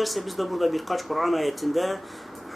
derse biz de burada birkaç Kur'an ayetinde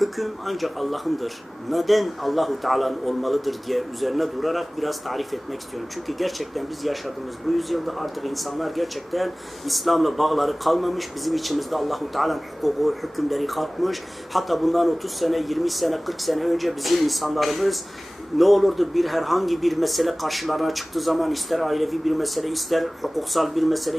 hüküm ancak Allah'ındır. Neden Allahu Teala'nın olmalıdır diye üzerine durarak biraz tarif etmek istiyorum. Çünkü gerçekten biz yaşadığımız bu yüzyılda artık insanlar gerçekten İslam'la bağları kalmamış. Bizim içimizde Allahu Teala'nın hukuku, hükümleri kalkmış. Hatta bundan 30 sene, 20 sene, 40 sene önce bizim insanlarımız ne olurdu bir herhangi bir mesele karşılarına çıktığı zaman ister ailevi bir mesele, ister hukuksal bir mesele,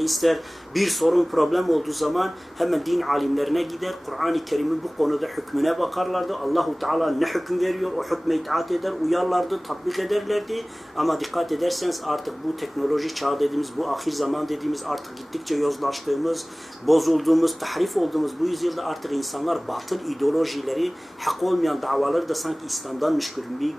ister bir sorun problem olduğu zaman hemen din alimlerine gider. Kur'an-ı Kerim'in bu konuda hükmüne bakarlardı. Allahu Teala ne hüküm veriyor o hükme itaat eder, uyarlardı, tatbik ederlerdi. Ama dikkat ederseniz artık bu teknoloji çağı dediğimiz, bu ahir zaman dediğimiz artık gittikçe yozlaştığımız, bozulduğumuz, tahrif olduğumuz bu yüzyılda artık insanlar batıl ideolojileri, hak olmayan davaları da sanki İslam'danmış gibi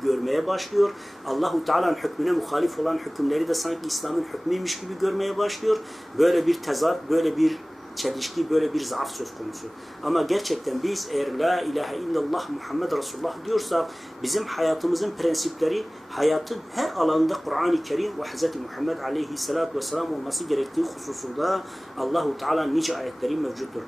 görmeye başlıyor. Allahu Teala'nın hükmüne muhalif olan hükümleri de sanki İslam'ın hükmüymüş gibi görmeye başlıyor. Böyle bir tezat, böyle bir çelişki, böyle bir zaaf söz konusu. Ama gerçekten biz eğer La ilahe illallah Muhammed Resulullah diyorsak bizim hayatımızın prensipleri hayatın her alanında Kur'an-ı Kerim ve Hz. Muhammed aleyhissalatü vesselam olması gerektiği hususunda Allahu Teala'nın nice ayetleri mevcuttur.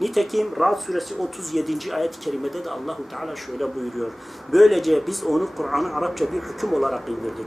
Nitekim Ra'd suresi 37. ayet-i kerimede de Allahu Teala şöyle buyuruyor. Böylece biz onu Kur'an'ı Arapça bir hüküm olarak indirdik.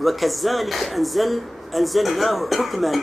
Ve kezzalike enzel enzelnahu hukmen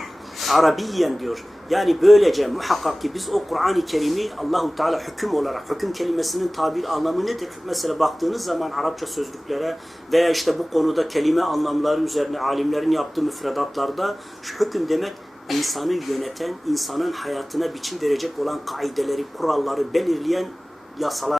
Arabiyen diyor. Yani böylece muhakkak ki biz o Kur'an-ı Kerim'i Allahu Teala hüküm olarak, hüküm kelimesinin tabir anlamı nedir? Mesela baktığınız zaman Arapça sözlüklere veya işte bu konuda kelime anlamları üzerine alimlerin yaptığı müfredatlarda şu hüküm demek insanı yöneten, insanın hayatına biçim verecek olan kaideleri, kuralları belirleyen yasalar